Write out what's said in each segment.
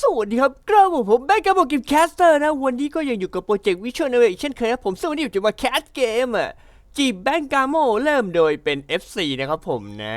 สวัสดีครับกล้าผมผมแบงค์กับผมกิมแคสเตอร์นะ วันนี้ก็ยังอยู่กับโปรเจกต์วิชวลเนเวเช่นเคยครับผมซึ่งวันนี้ผมจะมาแคสเกมอะจีบแบงก์กาโมเริ่มโดยเป็น FC นะครับผมนะ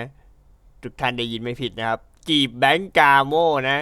ทุกท่านได้ยินไม่ผิดนะครับ จีบแบงก์กาโมนะ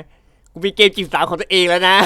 กูมีเกมจีบสาวของตัวเองแล้วนะ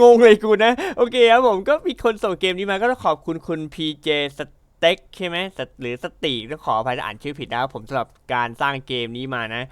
งงเลยกูนะ โอเคครับผมก็มีคนส่งเกมนี้มาก็ต้องขอบคุณคุณ PJ สเต็กใช่ไหมหรือสติต้องขออภัยถ้าอ่านชื่อผิดนะครับผมสำหรับการสร้างเกมนี้มานะ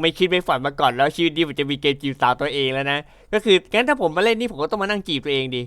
ไม่คิดไม่ฝันมาก่อนแล้วชีวิตนี้ผมจะมีเกมจีบสาวตัวเองแล้วนะ ก็คืองั้นถ้าผมมาเล่นนี่ผมก็ต้องมานั่งจีบตัวเองดิ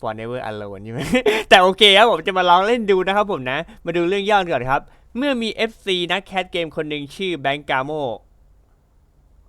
Forever Alone ใช่ไหมแต่โอเคครับผมจะมาลองเล่นดูนะครับผมนะ มาดูเรื่องย่อก่อนครับ เมื่อมี FC นักแคสเกมคนหนึ่งชื่อแบงก์กาโม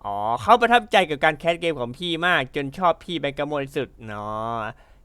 อ๋อเขาประทับใจกับการแคสเกมของพี่มาก จนชอบพี่แบงก์กาโมที่สุดเนาะ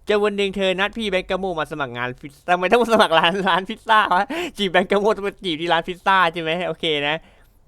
จนวันหนึ่งเธอนัดพี่แบงก์กาโมมาสมัครงานทำไมต้องมาสมัครร้านร้านพิซซ่าวะจีบแบงก์กาโมต้องมาจีบที่ร้านพิซซ่าใช่ไหมโอเคนะ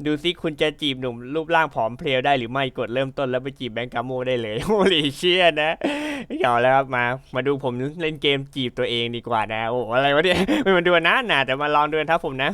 ดูซิคุณจะจีบหนุ่มรูปร่างผอมเพรียวได้หรือไม่กดเริ่มต้นแล้วไปจีบแบงก์กาโมได้เลยโอ้ลีเชียนะเอาแล้วครับมา มาดูผมเล่นเกมจีบตัวเองดีกว่านะโอ้อะไรวะเนี่ยไม่มาดูนะนะแต่มาลองดูนะครับผมนะ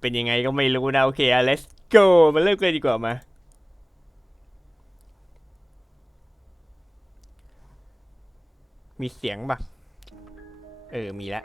เป็นยังไงก็ไม่รู้นะโอเค let's go มาเริ่มกันเลยดีกว่ามามีเสียงปะเออ มีแล้ว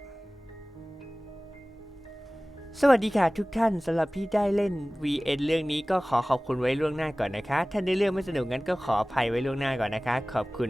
สวัสดีค่ะทุกท่านสำหรับที่ได้เล่น VN เรื่องนี้ก็ขอขอบคุณไว้ล่วงหน้าก่อนนะคะ ถ้าในเรื่องไม่สนุกงั้นก็ขออภัยไว้ล่วงหน้าก่อนนะคะ ขอบคุณ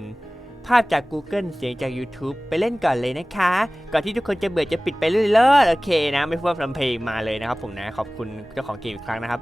ภาพจาก Google เสียงจาก YouTube ไปเล่นก่อนเลยนะคะ ก่อนที่ทุกคนจะเบื่อจะปิดไปเรื่อยๆโอเคนะ ไม่พูดพร่ำเพลงมาเลยนะครับผมนะ ขอบคุณเจ้าของเกมอีกครั้งนะครับ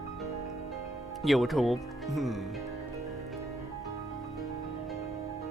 YouTube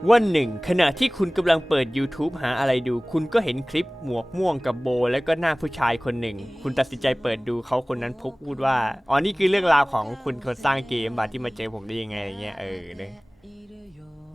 วันหนึ่งขณะที่คุณกำลังเปิด YouTube หาอะไรดู คุณก็เห็นคลิปหมวกม่วงกับโบ และก็หน้าผู้ชายคนหนึ่ง คุณตัดสินใจเปิดดูเขาคนนั้นพกพูดว่าอ๋อนี่คือเรื่องราวของคุณคนสร้างเกมบาที่มาเจอผมได้ยังไงอย่างเงี้ยเออเนี่ย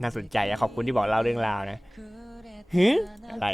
น่าสนใจอะขอบคุณที่บอกเล่าเรื่องราวนะฮึอะไร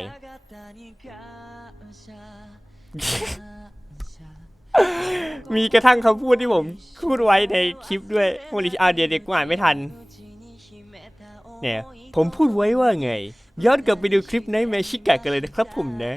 มีกระทั่งคำพูดที่ผมพูดไว้ในคลิปด้วยโมลิอาเดียเด็กกูอ่านไม่ทันเนี่ย ผมพูดไว้ว่าไง ย้อนกลับไปดูคลิปในแมชิกะกันเลยนะครับผมนะ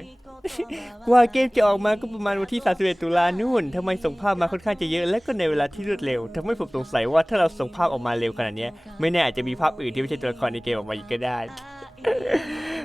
กว่าเกมจะออกมาก็ประมาณวันที่ 31 ตุลานู่นทำไมส่งภาพมาค่อนข้างจะเยอะและก็ในเวลาที่รวดเร็วทำให้ผมสงสัยว่าถ้าเราส่งภาพออกมาเร็วขนาดนี้ไม่แน่อาจจะมีภาพอื่นที่ไม่ใช่ตัวละครในเกมออกมาอีกก็ได้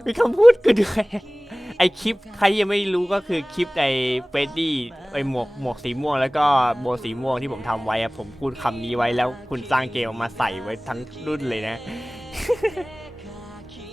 มีคำพูดกูด้วยไอคลิปใครยังไม่รู้ก็คือคลิปในเฟรดดี้ไอหมวกหมวกสีม่วงแล้วก็โบสีม่วงที่ผมทำไว้ผมพูดคำนี้ไว้แล้วคุณสร้างเกมออกมาใส่ไว้ทั้งรุ่นเลยนะ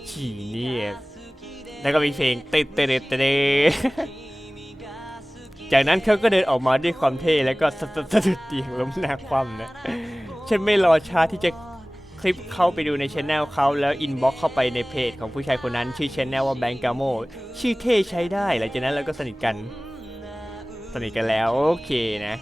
ฉี่นี่แล้วก็มีเพลงเติดเตเตเจากนั้นเขาก็เดินออกมาด้วยความเท่แล้วก็สะสะสะดุดเตียงล้มหน้าคว่ำนะ ฉันไม่รอช้าที่จะคลิปเข้าไปดูในช anel เขาแล้วอินบ็อกเข้าไปในเพจของผู้ชายคนนั้น ชื่อช anel ว่าแบงกาโมชื่อเท่ใช้ได้หลังจากนั้นเราก็สนิทกัน สนิทกันแล้ว โอเคนะ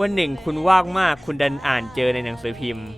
วันหนึ่งคุณว่างมากคุณดันอ่านเจอในหนังสือพิมพ์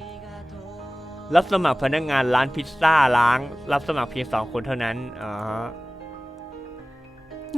รับสมัครพนักงานร้านพิซซ่าล้าง รับสมัครเพียงสองคนเท่านั้นอ๋อ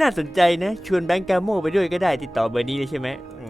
น่าสนใจนะ ชวนแบงก์กาโมไปด้วยก็ได้ติดต่อเบอร์นี้เลยใช่ไหมอื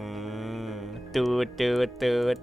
มตูดตูดตูด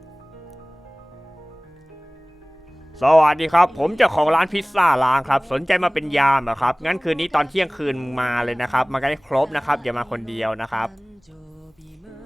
สวัสดีครับ ผมเจ้าของร้านพิซซ่าล้างครับ สนใจมาเป็นยามเหรอครับ งั้นคืนนี้ตอนเที่ยงคืนมาเลยนะครับ มากันให้ครบนะครับ อย่ามาคนเดียวนะครับ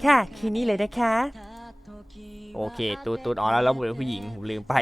ค่ะ คืนนี้เลยนะคะ โอเค ตูดตูดอ๋อแล้วแล้วเป็นผู้หญิงผมลืมไป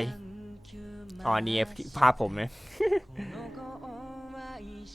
อ๋อนี่ภาพผมนะ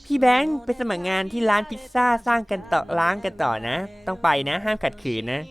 พี่แบงค์ไปสมัครงานที่ร้านพิซซ่าสร้างกันต่อล้างกันต่อนะ ต้องไปนะ ห้ามขัดขืนนะ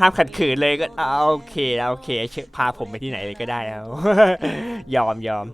ห้ามขัดขืนเลยก็เอาโอเคโอเคเชิญพาผมไปที่ไหนเลยก็ได้เอายอมยอม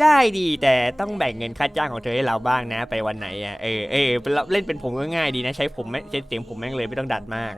ได้ดีแต่ต้องแบ่งเงินค่าจ้างของเธอให้เราบ้างนะ ไปวันไหนอะเออเออเล่นเป็นผมก็ง่ายดีนะ ใช้ผมไม่ใช้เสียงผมแม่งเลยไม่ต้องดัดมาก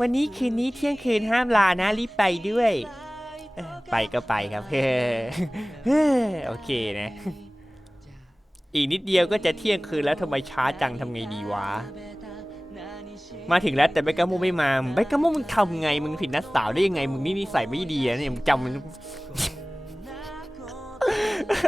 วันนี้คืนนี้เที่ยงคืนห้ามลานะรีบไปด้วยเอ้อไปก็ไปครับเฮ้เฮ้โอเคนะ อีกนิดเดียวก็จะเที่ยงคืนแล้วทำไมช้าจังทำไงดีวะมาถึงแล้วแต่แบกาโมไม่มาแบกาโมมึงทำไงมึงผิดนัดสาวได้ยังไงมึงนี่นิสัยไม่ดีอะเนี่ยมึงจำมัน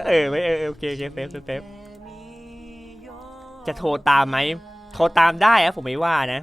เออไม่เออโอเคโอเคเซฟเซฟจะโทรตามไหมโทรตามได้อะผมไม่ว่านะ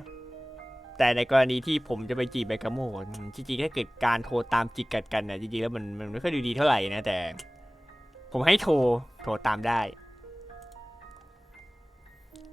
แต่ในกรณีที่ผมจะไปจีบแบกาโมจริงๆถ้าเกิดการโทรตามจิกกัดกันเนะจริงๆแล้วมันมันไม่ค่อยดูดีเท่าไหร่นะแต่ ผมให้โทรโทรตามได้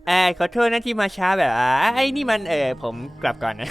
เออขอโทษนะที่มาช้าแบบอ่าไอ้นี่มันเออผมกลับก่อนนะ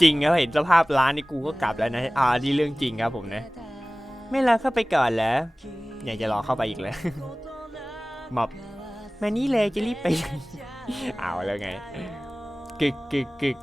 จริงครับเห็นสภาพร้านนี่กูก็กลับแล้วนะอ่านี่เรื่องจริงครับผมนะ ไม่รอเข้าไปก่อนเหร อยากจะรอเข้าไปอีกแล้วหมอบมานี่เลยจะรีบไป เอาแล้วไงกึกกึกกึก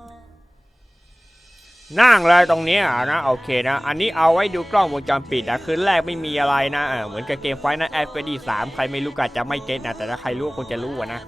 นั่งเลยตรงนี้ยนะโอเคนะ อันนี้เอาไว้ดูกล้องวงจรปิดนะคืนแรกไม่มีอะไรนะเออเหมือนกับเกมไฟนะแอดเฟดีสามใครไม่รู้ก็จะไม่เก็ตนะ แต่ถ้าใครรู้คงจะรู้นะ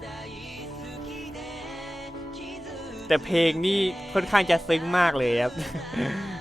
แต่เพลงนี่ค่อนข้างจะซึ้งมากเลยครับ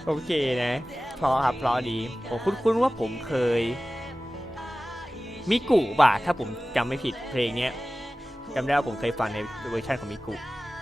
โอเคนะเพราะครับเพราะดีผมคุ้นๆว่าผมเคย มิกุป่ะถ้าผมจำไม่ผิดเพลงเนี้ยจำได้ว่าผมเคยฟังในเวอร์ชันของมิกุ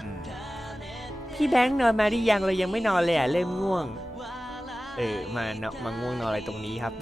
อืมพี่แบงค์นอนมาหรือยังเรายังไม่นอนเลยอะเริ่มง่วง เออมาเนาะมาง่วงนอนอะไรตรงนี้ครับ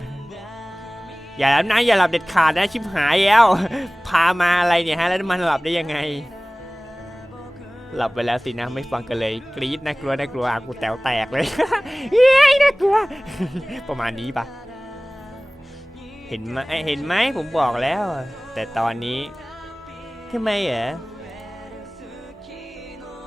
อย่าหลับนะอย่าหลับเด็ดขาดนะชิบหายแล้ว พามาอะไรเนี่ยฮะแล้วมันหลับได้ยังไง หลับไปแล้วสินะไม่ฟังกันเลย กรี๊ดน่ากลัวน่ากลัวอะกูแต๋วแตกเลย เฮ้ยน่ากลัว ประมาณนี้ปะ เห็นไหมเห็นไหมผมบอกแล้ว แต่ตอนนี้ทำไมเหรอ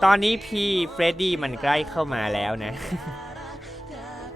ตอนนี้พี่เฟรดดี้มันใกล้เข้ามาแล้วนะ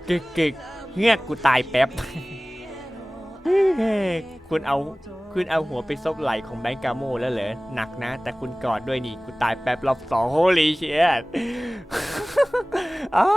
กึกกึกเงือกกูตายแป๊บ คุณเอาคุณเอาหัวไปซบไหล่ของแบงก์กาโมแล้วเหรอ หนักนะ แต่คุณกอดด้วยนี่ กูตายแป๊บรอบสองโฮลีเชียอ๋อ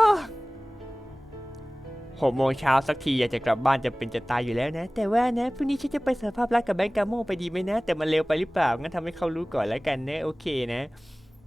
หกโมงเช้าสักทีอยากจะกลับบ้านจะเป็นจะตายอยู่แล้วนะ แต่ว่านะพรุ่งนี้ฉันจะไปสารภาพรักกับแบงก์กาโมไปดีไหมนะ แต่มันเร็วไปหรือเปล่างั้นทำให้เขารู้ก่อนแล้วกันนะโอเคนะ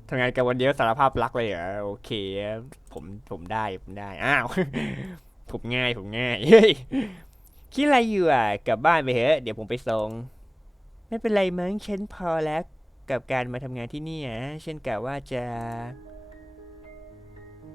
ทำงานกันวันเดียวสารภาพรักเลยเหรอโอเค ผมผมได้ผมได้อ้าวผมง่ายผมง่ายเฮ้ยคิดอะไรอยู่อะกลับบ้านไปเถอะเดี๋ยวผมไปส่งไม่เป็นไรมั้งฉันพอแล้วกับการมาทำงานที่นี่อะฉันกะว่าจะ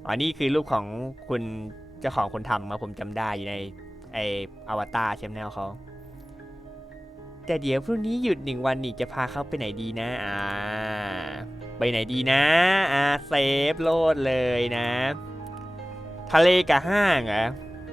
อ๋อนี่คือรูปของคุณ เจ้าของคนทำมาผมจำได้อยู่ในไออวตารแชมแนลเขาแต่เดี๋ยวพรุ่งนี้หยุดหนึ่งวันนี่จะพาเขาไปไหนดีนะอ่าไปไหนดีนะอ่าเซฟโลดเลยนะ ทะเลกับห้างเหรอ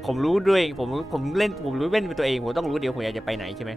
ผมรู้ด้วยผมผมเล่นผมรู้เล่นเป็นตัวเองผมต้องรู้เดี๋ยวผมอยากจะไปไหนใช่ไหม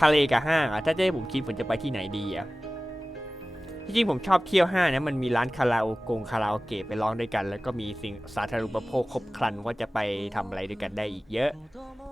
ทะเลกับห้างอะถ้าจะให้ผมคิดผมจะไปที่ไหนดีอะ ที่จริงผมชอบเที่ยวห้างนะมันมีร้านคาราโอเกงคาราโอเกะไปร้องด้วยกัน แล้วก็มีสิ่งสาธารณูปโภคครบครันว่าจะไปทำอะไรด้วยกันได้อีกเยอะ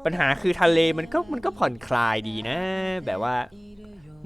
ปัญหาคือทะเลมันก็มันก็ผ่อนคลายดีนะ แบบว่า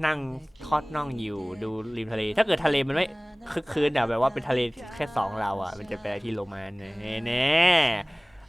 นั่งทอดน่องอยู่ดูริมทะเล ถ้าเกิดทะเลมันไม่คึกคืนอะแบบว่าเป็นทะเลแค่สองเราอะมันจะเป็นอะไรที่โรแมนต์นแน่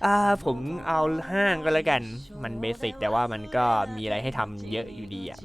อ่าผมเอาห้างก็แล้วกัน มันเบสิกแต่ว่ามันก็มีอะไรให้ทำเยอะอยู่ดีอะ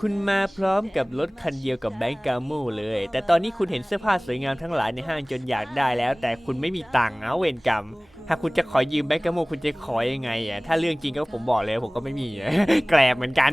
คุณมาพร้อมกับรถคันเดียวกับแบงก์กาโมเลย แต่ตอนนี้คุณเห็นเสื้อผ้าสวยงามทั้งหลายในห้างจนอยากได้แล้ว แต่คุณไม่มีตังค์เอาเวรกรรมหาคุณจะขอยืมแบงก์กาโมคุณจะขอยังไงอะถ้าเรื่องจริงก็ผมบอกเลยผมก็ไม่มีอะ แกลบเหมือนกัน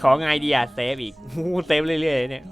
ขอไงดีอะเซฟอีกเซฟเรื่อยๆเนี่ย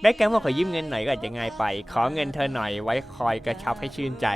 แบงก์กาโมขอยืมเงินหน่อยก็อาจจะง่ายไป ขอเงินเธอหน่อยไว้คอยกระชับให้ชื่นใจ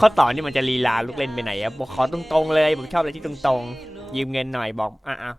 ข้อต่อนี่มันจะลีลาลูกเล่นไปไหนอะบอกขอตรงๆเลย ผมชอบอะไรที่ตรงๆ ยืมเงินหน่อยบอกอะอะ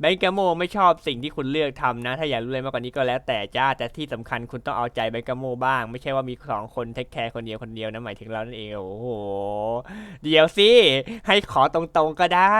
แบงก์กโมไม่ชอบสิ่งที่คุณเลือกทำนะ ถ้าอยากรู้อะไรมากกว่านี้ก็แล้วแต่จ้า แต่ที่สำคัญคุณต้องเอาใจแบงก์กโมบ้าง ไม่ใช่ว่ามีสองคนเทคแคร์คนเดียวคนเดียวนะหมายถึงเรานั่นเอง โอ้โห เดี๋ยวสิ ให้ขอตรงๆก็ได้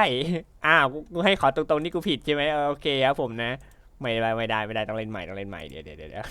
อ้าวกูให้ขอตรงๆนี่กูผิดใช่ไหมโอเคครับผมนะ ไม่ได้ไม่ได้ไม่ได้ต้องเล่นใหม่ต้องเล่นใหม่เดี๋ยวเดี๋ยวเดี๋ยว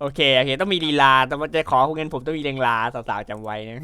โอเคโอเค ต้องมีลีลา แต่ว่าจะขอเงินผมต้องมีเลงลาสาวๆจำไว้นะ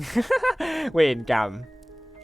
เวรกรรม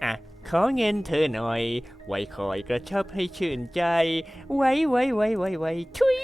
อะขอเงินเธอหน่อย ไว้คอยกระชับให้ชื่นใจ ไว้ไว้ไว้ไว้ไว้ชุย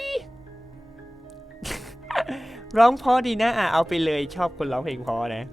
ร้องพอดีนะอะเอาไปเลยชอบคนร้องเพลงพอนะ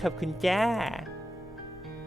ขอบคุณจ้า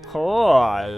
โห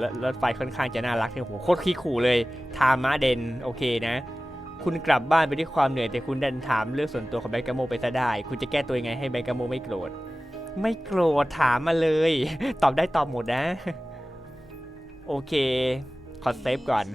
รถรถไฟค่อนข้างจะน่ารักเลยโหโคตรขี้ขู่เลย ทามาเดนโอเคนะ คุณกลับบ้านไปด้วยความเหนื่อยแต่คุณดันถามเรื่องส่วนตัวของแบงกาโมไปซะได้ คุณจะแก้ตัวยังไงให้แบงกาโมไม่โกรธ ไม่โกรธถามมาเลย ตอบได้ตอบหมดนะ โอเค ขอเซฟก่อน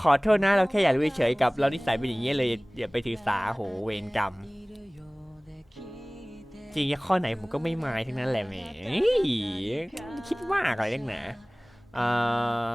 ขอโทษนะเราแค่อยากรู้เฉยกับเรานิสัยเป็นอย่างนี้เลยอย่าไปถือสาโหเวรกรรม จริงข้อไหนผมก็ไม่มายทั้งนั้นแหละแหมคิดมากอะไรนักหนาอ่า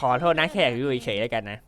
ขอโทษนะแค่ยากอยู่เฉยๆแล้วกันนะ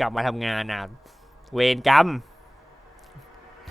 กลับมาทำงานนะเวรกรรม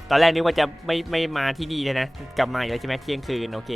ตอนแรกนึกว่าจะไม่ไม่มาที่นี่เลยนะ กลับมาอีกแล้วใช่ไหมเที่ยงคืนโอเค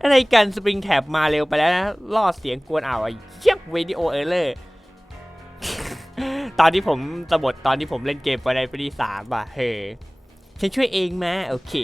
อะไรกันสปริงแท็บมาเร็วไปแล้วนะล่อเสียงกวนอ่าวเยี่ยมวิดีโอเออร์เลอร์ตอนที่ผมสะบดตอนที่ผมเล่นเกมไปในปีที่สามอะเฮ้ยฉันช่วยเองมาโอเค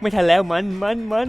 ไม่ทันแล้วมันมันมัน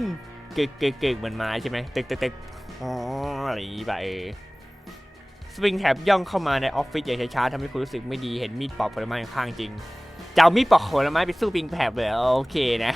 เกึกเกึกกึกมันมาใช่ไหมตึกตึกตึกอ๋ออะไรอย่างงี้ไปเออสปริงแท็บย่องเข้ามาในออฟฟิศอย่างช้าๆทำให้คุณรู้สึกไม่ดีเห็นมีดปอกผลไม้ข้างๆจริงจะเอามีดปอกผลไม้ไปสู้สปริงแท็บเลยโอเคนะ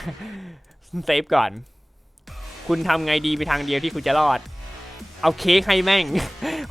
เซฟก่อน คุณทำไงดีไปทางเดียวที่คุณจะรอด เอาเค้กให้แม่ง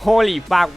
โฮลี่ฟาก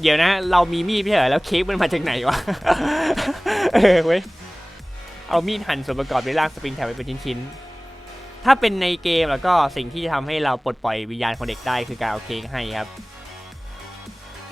เดี๋ยวนะ เรามีมีดไม่ใช่เหรอแล้วเค้กมันมาจากไหนวะเออเว้ยเอามีดหั่นส่วนประกอบในร่างสปริงแท็บไปเป็นชิ้นๆ ถ้าเป็นในเกมแล้วก็สิ่งที่จะทำให้เราปลดปล่อยวิญญาณของเด็กได้คือการเอาเค้กให้ครับ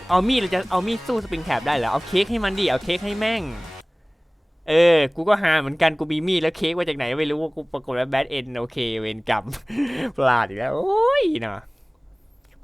เอามีดเราจะเอามีดสู้สปริงแท็บได้เหรอเอาเค้กให้มันดิเอาเค้กให้แม่ง เออ กูก็หาเหมือนกันกูมีมีดแล้วเค้กมาจากไหนไม่รู้ว่ากูปรากฏว่าแบดเอ็นโอเคเวรกรรมพลาดอีกแล้วโอ้ยเนาะ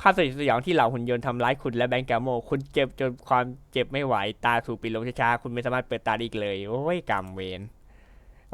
ภาพสยดสยองที่เหล่าหุ่นยนต์ทำร้ายคุณและแบงก์กาโม คุณเจ็บจนความเจ็บไม่ไหวตาถูกปิดลงช้าๆคุณไม่สามารถเปิดตาได้อีกเลยโอ้ยกรรมเวร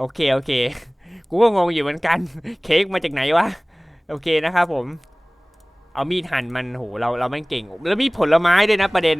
โอเคโอเคกูก็งงอยู่เหมือนกัน เค้กมาจากไหนวะโอเคนะครับผม เอามีดหั่นมันโหเราเราแม่งเก่ง แล้วมีผลไม้ด้วยนะประเด็น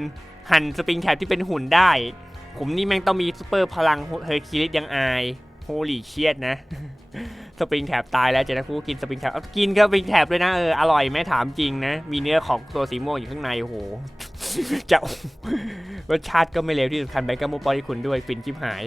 หั่นสปริงแท็บที่เป็นหุ่นได้ ผมนี่แม่งต้องมีซูเปอร์พลังเฮอร์คิวลิสยังอายโฮลี่เชียดนะ สปริงแท็บตายแล้วเจนะกูกินสปริงแท็บเอากินก็สปริงแท็บด้วยนะเอออร่อยไหมถามจริงนะ มีเนื้อของตัวสีม่วงอยู่ข้างในโหจะรสชาติก็ไม่เลวที่สำคัญแบงก์กาโมปอที่คุณด้วยฟินชิบหาย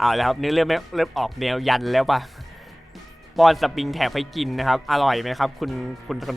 เอาแล้วครับเนื้อเรื่องไม่เริ่มออกแนวยันแล้วปะป้อนสปริงแทบให้กินนะครับ อร่อยไหมครับ คุณคุณคน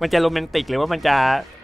มันจะโรแมนติกหรือว่ามันจะ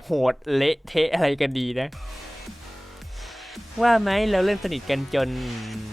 โหดเละเทะอะไรกันดีนะ ว่าไหมเราเริ่มสนิทกันจน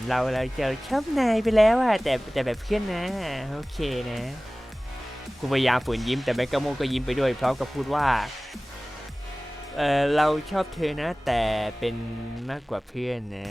เราเราจะชอบนายไปแล้วอะแต่แต่แบบเพื่อนนะ โอเคนะ คุณพยายามฝืนยิ้มแต่แบงกาโมก็ยิ้มไปด้วยพร้อมกับพูดว่า เออเราชอบเธอนะ แต่เป็นมากกว่าเพื่อนนะ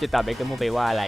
จะตอบแบงกาโมไปว่าอะไร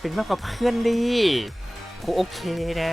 เป็นมากกว่าเพื่อนดีโหโอเคนะ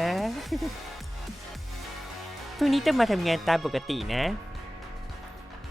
พรุ่งนี้ต้องมาทำงานตามปกตินะ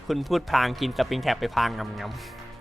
คุณพูดพลางกินสปริงแท็บไปพลางงำงำ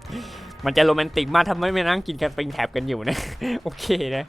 ๆมันจะโรแมนติกมากทำไมไม่นั่งกินสปริงแท็บกันอยู่นะ โอเคนะ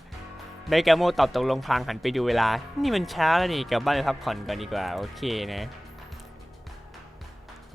ไดกโมตอบตกลงพลางหันไปดูเวลา นี่มันเช้าแล้วนี่กลับบ้านไปพักผ่อนก่อนดีกว่า โอเคนะ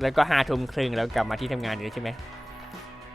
แล้วก็ห้าทุ่มครึ่งแล้วกลับมาที่ทำงานอีกแล้วใช่ไหม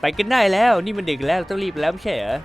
ไปกันได้แล้ว นี่มันดึกแล้วต้องรีบแล้วไม่ใช่เหรอ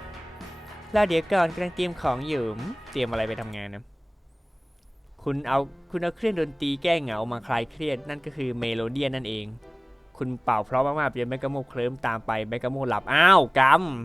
ล้วเดี๋ยวก่อนกำลังเตรียมของอยู่ เตรียมอะไรไปทำงานนะ คุณเอาคุณเอาเครื่องดนตรีแก้เหงามาคลายเครียดนั่นก็คือเมโลเดียนนั่นเอง คุณเป่าเพราะมากๆจนแบกาโมเคลิ้มตามไปแบกาโมหลับ อ้าวก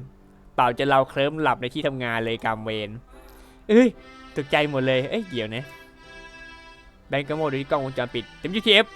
ำเป่าจนเราเคลิ้มหลับในที่ทำงานเลยกำเวน เอ้ยตกใจหมดเลย เอ้ยเดี๋ยวนะแบงกาโมดูที่กล้องวงจรปิดเต็ม GTF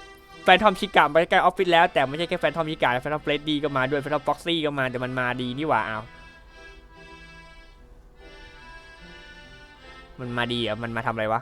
แฟนทอมชิกะไปใกล้ออฟฟิศแล้วแต่ไม่ใช่แค่แฟนทอมชิกะแฟนทอมเฟรดดี้ก็มาด้วยแฟนทอมฟ็อกซี่ก็มาแต่มันมาดีนี่หว่าเอามันมาดีเหรอะมันมาทำอะไรวะ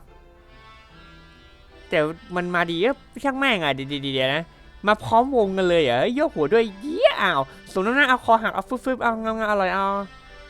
แต่มันมาดีก็ช่างแม่งอะเดียวๆนะมาพร้อมวงกันเลยเหรอะยกหัวด้วยเยี่ยอ้าวสมน้ำหน้าเอาคอหักเอาฟึบๆเอางาๆอร่อยเอา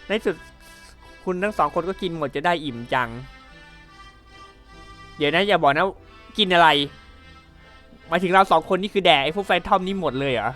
ในสุด คุณทั้งสองคนก็กินหมดจะได้อิ่มจัง เดี๋ยวนะอย่าบอกนะกินอะไรมาถึงเราสองคนนี่คือแดกไอ้พวกแฟนทอมนี่หมดเลยเหรอ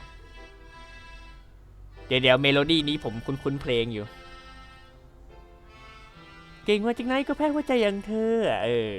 เดี๋ยวเดี๋ยวเมโลดี้นี้ผมคุ้นๆเพลงอยู่ เก่งมาจากไหนก็แพ้หัวใจอย่างเธอ เออ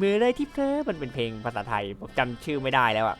มือเลยที่เพลอมันเป็นเพลงภาษาไทย ผมจำชื่อไม่ได้แล้วอะ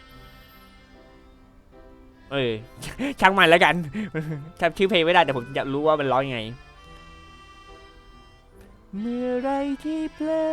เออ ช่างมันแล้วกันจำชื่อเพลงไม่ได้แต่ผมอยากรู้ว่ามันร้องยังไง เมื่อไรที่เพลอ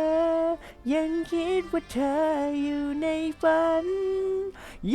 ยังคิดว่าเธออยู่ในฝัน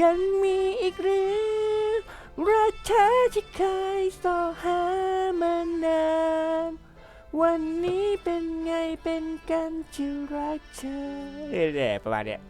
ยังมีอีกหรือรักเธอที่เคยสอหามานานวันนี้เป็นไงเป็นกันจะรักเธอเออประมาณเนี้ย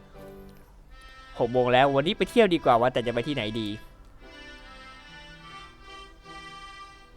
หกโมงแล้ววันนี้ไปเที่ยวดีกว่าว่าแต่จะไปที่ไหนดี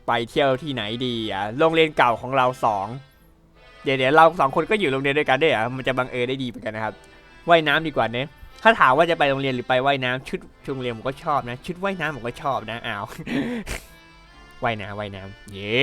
ไปเที่ยวที่ไหนดีอะโรงเรียนเก่าของเราสอง เดี๋ยวเดี๋ยวเราสองคนก็อยู่โรงเรียนด้วยกันด้วยอะมันจะบังเอิญได้ดีเหมือนกันนะครับว่ายน้ำดีกว่าเนะถ้าถามว่าจะไปโรงเรียนหรือไปว่ายน้ำชุดชุดโรงเรียนผมก็ชอบนะ ชุดว่ายน้ำผมก็ชอบนะอ้าวว่ายน้ำว่ายน้ำเย้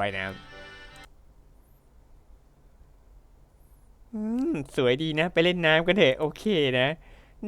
ว่ายน้ำอืมสวยดีนะ ไปเล่นน้ำกันเถอะโอเคนะ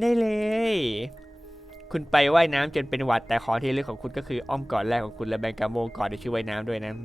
ได้เลย คุณไปว่ายน้ำจนเป็นหวัด แต่ขอที่เลือกของคุณก็คืออ้อมกอดแรกของคุณและแบงกาโมกอนในชื่อว่ายน้ำด้วยนะอื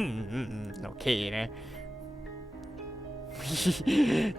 มโอเคนะ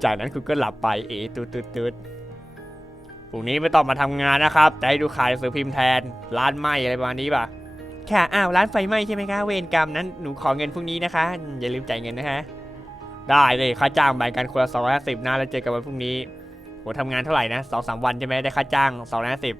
จากนั้นคุณก็หลับไปเอตูดตูดตูดพรุ่งนี้ไม่ต้องมาทำงานนะครับจะให้ดูขายหนังสือพิมพ์แทน ร้านไหมอะไรประมาณนี้ป่ะ ค่ะ อ้าว ร้านไฟไหม้ใช่ไหมคะ เวรกรรมนั้น หนูขอเงินพรุ่งนี้นะคะ อย่าลืมจ่ายเงินนะคะ ได้เลย ค่าจ้างแบ่งกันคนละสองร้อยห้าสิบนะแล้วเจอกันวันพรุ่งนี้โหทำงานเท่าไหร่นะสองสามวันใช่ไหมได้ค่าจ้างสองร้อยห้าสิบ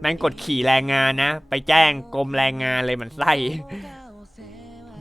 แม่งกดขี่แรงงานนะ ไปแจ้งกรมแรงงานเลยเหมือนไส้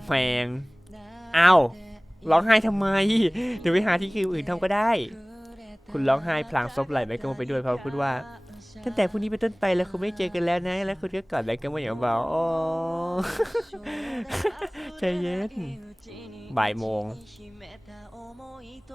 แมงอ้าว ร้องไห้ทำไม เดี๋ยวไปหาที่คิวอื่นทำก็ได้ คุณร้องไห้พลางซบไหล่แบงก์ก็มไปด้วยเพราะพูดว่าตั้งแต่พรุ่งนี้เป็นต้นไปแล้วคุณไม่เจอกันแล้วนะ แล้วคุณก็กอดแบงก์ก็มาอย่างเบาอ๋อใจเย็น บ่ายโมง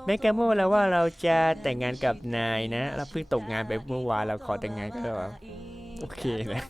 แม่แกโมแล้วว่าเราจะแต่งงานกับนายนะ เราเพิ่งตกงานไปเมื่อวานเราขอแต่งงานก็เหรอโอเคนะ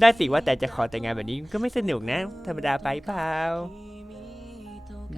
ได้สิว่าแต่จะขอแต่งงานแบบนี้ก็ไม่สนุกนะ ธรรมดาไปเปล่า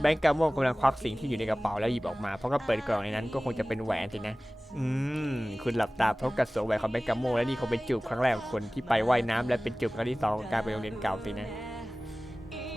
แบงก์กาโมกำลังควักสิ่งที่อยู่ในกระเป๋าแล้วหยิบออกมาเพราะก็เปิดกล่องในนั้นก็คงจะเป็นแหวนสินะ อืม คุณหลับตาพบกับสวมแหวนของแบงก์กาโมและนี่คงเป็นจูบครั้งแรกของคนที่ไปว่ายน้ำและเป็นจูบครั้งที่สองของการไปโรงเรียนเก่าสินะ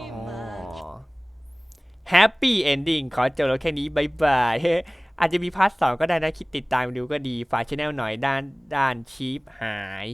อ๋อแฮปปี้เอนดิ้งขอจบแล้วแค่นี้บายบายเฮ้ยอาจจะมีพาร์ทสองก็ได้นะคิดติดตามดูก็ดีฝากชแนลหน่อยด้านด้านชีพหาย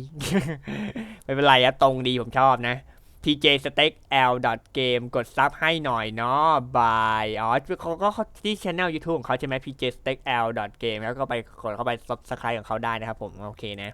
ไม่เป็นไรอะตรงดีผมชอบนะ pj steak l game กดซับให้หน่อยเนาะบายอ๋อเขาก็ที่ช anel YouTube ของเขาใช่ไหม pj steak l game แล้วก็ไปกดเข้าไป subscribe ของเขาได้นะครับผมโอเคนะ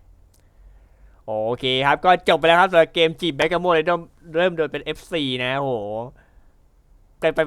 โอเคครับก็จบไปแล้วครับสำหรับเกมจีบแบ็กกาโมเลยเริ่มเริ่มโดยเป็น FC นะโหกลายไป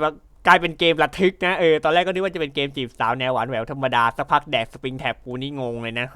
กลายเป็นเกมระทึกนะเออตอนแรกก็นึกว่าจะเป็นเกมจีบสาวแนวหวานแหววธรรมดาสักพักแดกสปริงแท็บกูนี่งงเลยนะ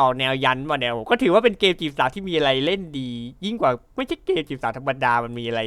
ออกแนวยันมาแนวก็ถือว่าเป็นเกมจีบสาวที่มีอะไรเล่นดี ยิ่งกว่าไม่ใช่เกมจีบสาวธรรมดามันมีอะไร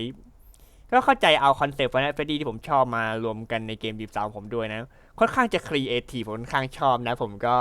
ก็เข้าใจเอาคอนเซปต์นะเฟรดดี้ที่ผมชอบมารวมกันในเกมจีบสาวผมด้วยนะ ค่อนข้างจะครีเอทีฟผมค่อนข้างชอบนะ ผมก็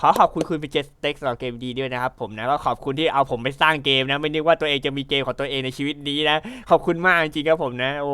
ขอขอบคุณคุณพีเจสเต็กสำหรับเกมดีด้วยนะครับผมนะก็ขอบคุณที่เอาผมไปสร้างเกมนะ ไม่นึกว่าตัวเองจะมีเกมของตัวเองในชีวิตนี้นะ ขอบคุณมากจริงครับผมนะ โอ้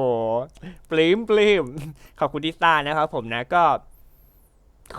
ปลื้มปลื้มขอบคุณที่สร้างนะครับผมนะก็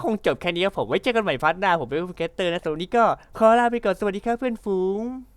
คงจบแค่นี้ครับผมไว้เจอกันใหม่พาร์ทหน้าผมเป็นคุณแคสเตอร์นะสำหรับวันนี้ก็ขอลาไปก่อนสวัสดีครับเพื่อนฝูง